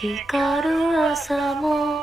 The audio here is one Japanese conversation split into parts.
光る朝も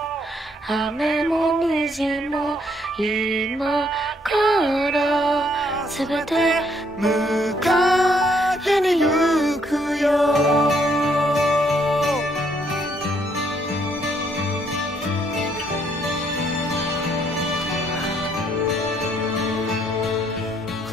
雨も虹も今から全て迎えに行くよ。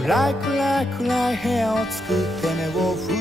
暗い暗い暗い部屋を作って目を塞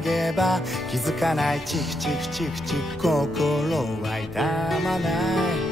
げば気づかないチクチクチクチク心は痛まない。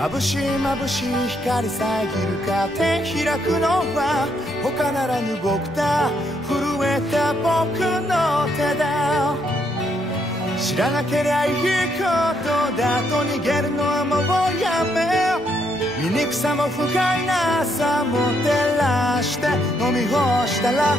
眩しい眩しい光遮るカーテン開くのは他ならぬ僕だ。震えた僕の手だ。知らなけりゃいいことだ。と逃げるのはもうやめよう。醜さも不快な朝も照らして飲み干したら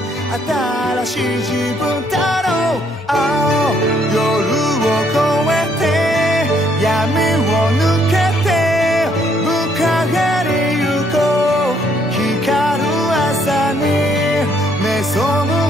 新しい自分だろう、oh、夜を越えて闇を抜けて迎えに行こう光る朝に目背け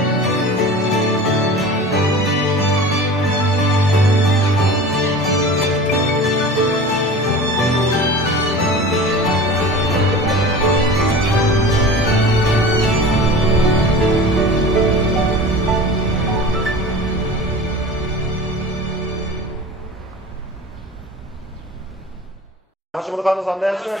橋本環奈さんです。お願い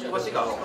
します。鏡。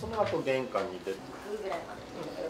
その後玄関に出て。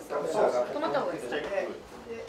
止まった方がいいですかで、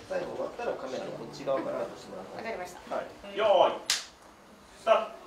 最後終わったらカメラこっち側からわかりましたはい。よーい。スタート。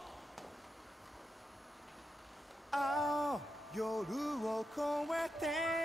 夜を越えて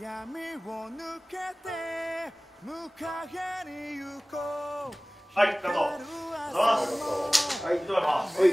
闇を抜けて迎えに行こうはい、カット。はい、どうも。はい。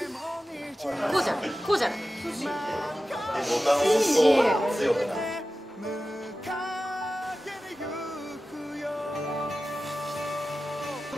こうじゃないこうじゃないボタンを押すと強くなる。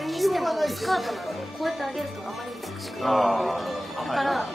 にしてもスカートなのでこうやって上げるとあまり美しくないあだから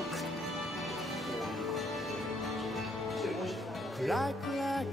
暗い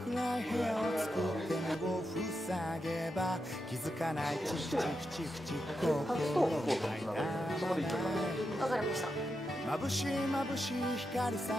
暗い部屋を作って目を塞げば気づかないチクチクチクチク心わかりました眩しい眩しい光遮る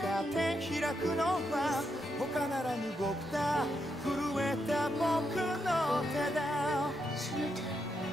カーテン開くのは他ならぬ僕だ震えた僕の手だ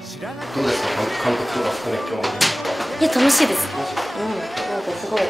知らなどう。ですか監督とか含め今日いや楽しいです。うん。なんかすごい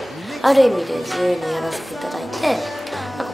ある意味で自由にやらせていただいて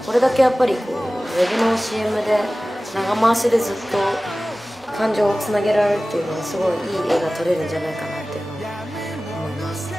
これだけやっぱりこうウェブの CM で長回しでずっと感情をつなげられるっていうのはすごいいい絵が撮れるんじゃないかなっていうのを思います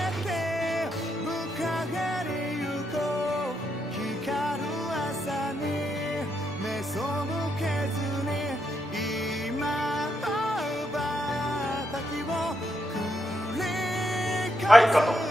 はい、カット。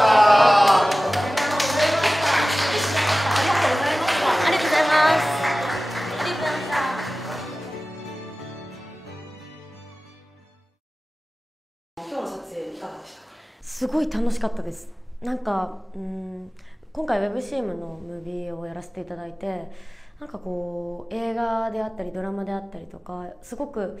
すごい楽しかったです。なんかうん今回 WebCM のムービーをやらせていただいてなんかこう映画であったりドラマであったりとかすごく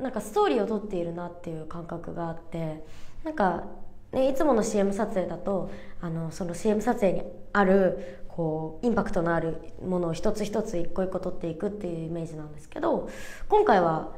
なんかストーリーを撮っているなっていう感覚があってなんか、ね、いつもの CM 撮影だとあのその CM 撮影にあるこうインパクトのあるものを一つ一つ一個一個撮っていくっていうイメージなんですけど今回は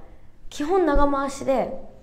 基本長回しで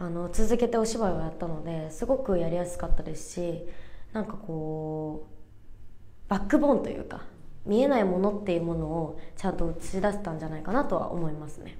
あの続けてお芝居をやったのですごくやりやすかったですしなんかこうバックボーンというか見えないものっていうものをちゃんと映し出せたんじゃないかなとは思いますね。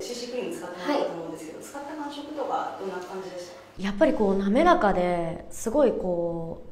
CC クリーム使ってもらったと思うんですけど、使った感触とかどんな感じでした？やっぱりこう滑らかですごいこ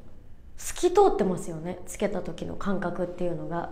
う透き通ってますよねつけた時の感覚っていうのが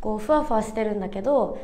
こうふわふわしてるんだけど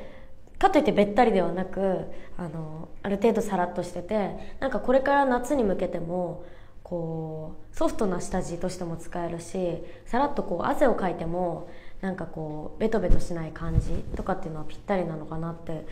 かといってべったりではなくあのある程度さらっとしててなんかこれから夏に向けてもこうソフトな下地としても使えるしさらっとこう汗をかいてもなんかこうベトベトしない感じとかっていうのはぴったりなのかなって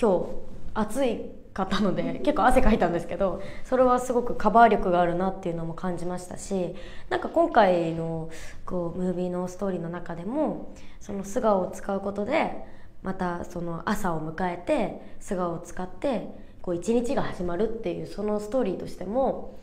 今日暑いかったので結構汗かいたんですけどそれはすごくカバー力があるなっていうのも感じましたしなんか今回のこうムービーのストーリーの中でもその素顔を使うことでまたその朝を迎えて素顔を使ってこう一日が始まるっていうそのストーリーとしても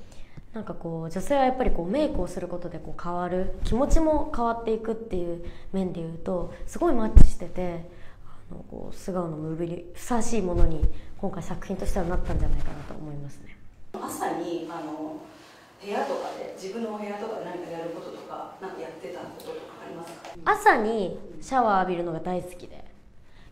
なんかこう女性はやっぱりこうメイクをすることでこう変わる気持ちも変わっていくっていう面でいうとすごいマッチしててあのこう素顔のムービーにふさわしいものに今回作品としてはなったんじゃないかなと思いますね。朝にあの部屋とかで自分の部屋とかで何かやることとかなんかやってたこととかありますか？朝にシャワー浴びるのが大好きで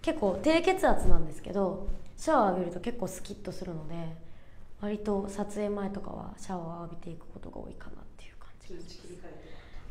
結構低血圧なんですけどシャワー浴びると結構スキッとするので割と撮影前とかはシャワー浴びていくことが多いかなっていう感じ気持ち切り替え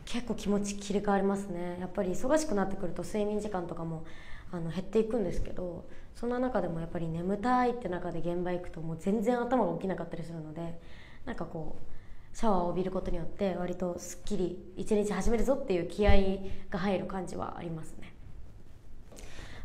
て結構気持ち切り替わりますね。やっぱり忙しくなってくると睡眠時間とかもあの減っていくんですけどそんな中でもやっぱり眠たいって中で現場行くともう全然頭が起きなかったりするのでなんかこうシャワーを浴びることによって割とすっきり一日始めるぞっていう気合が入る感じはありますね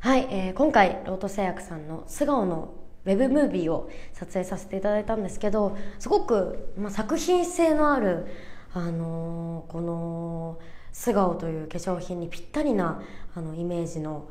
はい、えー今回ロート製薬さんの素顔のウェブムービーを撮影させていただいたんですけどすごく、まあ、作品性のある、あのーこの素顔という化粧品にぴったりなあのイメージの、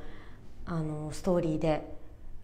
あのストーリーで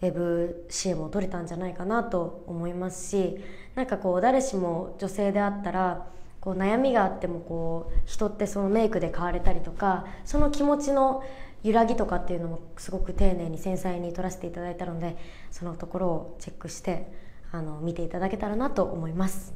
ウェブ CM を撮れたんじゃないかなと思いますしなんかこう誰しも女性であったらこう悩みがあってもこう人ってそのメイクで変われたりとかその気持ちの揺らぎとかっていうのもすごく丁寧に繊細に撮らせていただいたのでそのところをチェックしてあの見ていただけたらなと思います。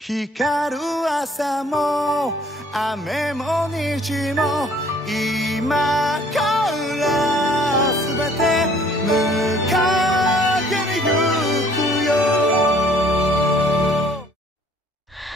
光る朝も雨も虹も今から全て迎え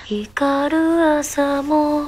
光る朝も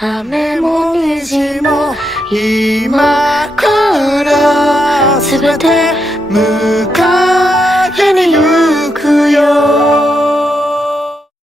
雨も虹も今から全て